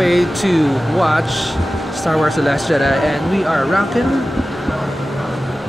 way to watch Star Wars The Last Jedi and we are rocking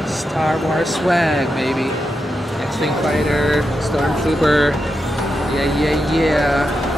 Star Wars swag maybe. X-Wing Fighter, Stormtrooper, yeah yeah yeah.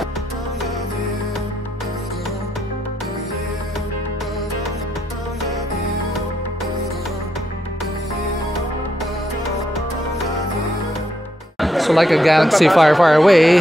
So like a galaxy far, far away,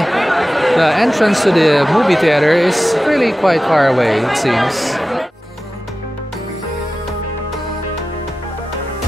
the entrance to the movie theater is really quite far away, it seems.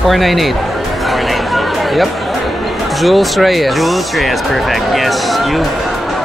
498. 498. Yep. Jules Reyes. Jules Reyes, perfect. Yes, you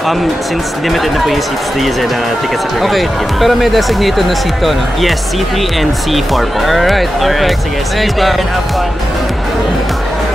um since limited na po yung seats, these are the tickets that we're Okay, going to give you. pero may designated na seat to, no? Yes, C3 and C4 po. Alright, Alright, perfect. See Thanks, you there and have fun.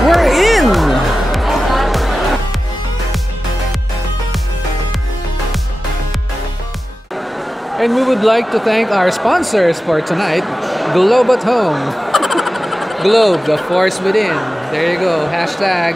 We're in! And we would like to thank our sponsors for tonight, Globe at Home. Globe, the force within. There you go. Hashtag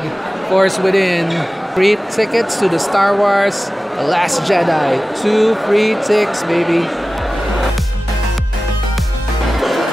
force within. Free tickets to the Star Wars The Last Jedi. Two free ticks, baby.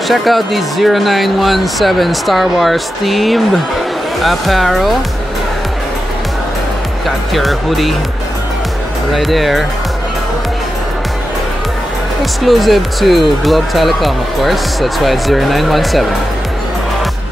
Check out the 0917 Star Wars themed apparel. Got your hoodie right there. Exclusive to Globe Telecom, of course. That's why it's 0917.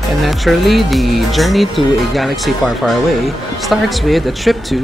And naturally, the journey to a galaxy far, far away starts with a trip to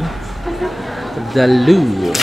the Louvre.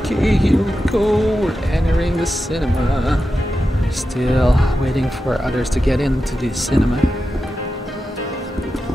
Okay, here we go. We're entering the cinema. Still waiting for others to get into the cinema.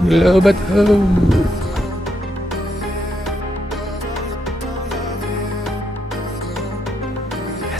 Globe at home.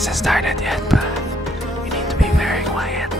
Hasn't started yet, but we need to be very quiet.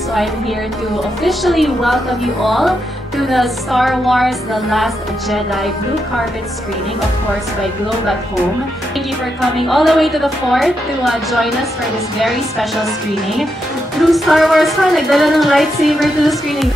So I'm here to officially welcome you all to the Star Wars The Last Jedi blue carpet screening, of course, by Globe at Home. Thank you for coming all the way to the fort to uh, join us for this very special screening. Blue Star Wars fan, nagdala ng lightsaber to the screening.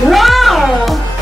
Wow!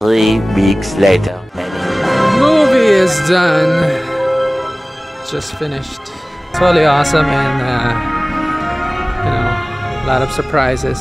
Three weeks later. Movie is done. Just finished. Totally awesome and uh, you know, a lot of surprises.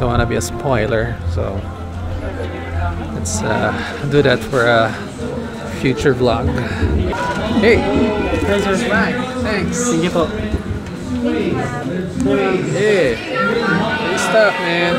Don't want to be a spoiler, so let's uh, do that for a future vlog. Hey, Thanks, sir. thanks. Thank you po. Hey, good stuff, man.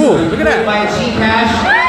Ooh, look at that.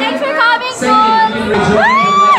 Thanks for coming, Paul!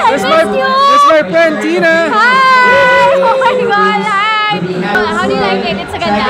That's my, that's my friend Tina. Hi! Oh my god, hi! Uh, how do you like it? It's a ganda?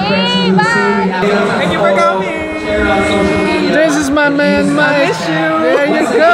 Hey, bye! Thank you for coming. This is my man, Mike. There you go.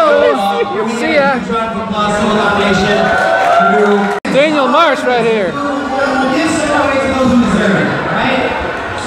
See ya. Daniel Marsh right here. We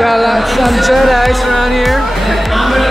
got lots some Jedi's around here.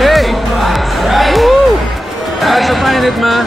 Hey! Woo! How'd you find it, ma?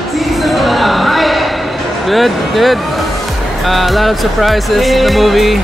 Good, good. Uh, a lot of surprises in the movie.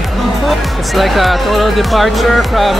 It's like a total departure from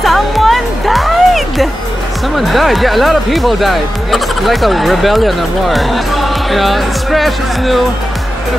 Someone died! someone died. Yeah, a lot of people died. It's like a rebellion, a war. You know, it's fresh, it's new.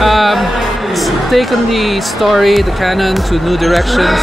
Um, it's taken the story, the canon to new directions.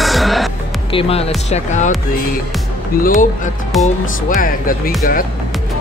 Okay, man, let's check out the Globe at Home swag that we got.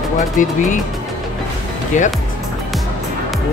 What did we get?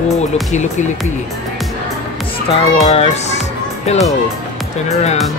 Oh, looky, looky, looky. Star Wars pillow. Turn around.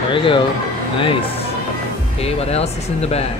There you go. Nice. Okay, what else is in the bag?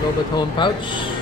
Globe at Home pouch.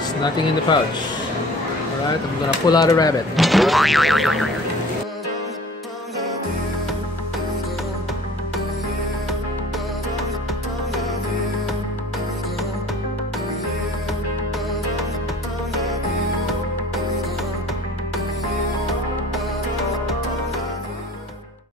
There's nothing in the pouch. Alright, I'm gonna pull out a rabbit.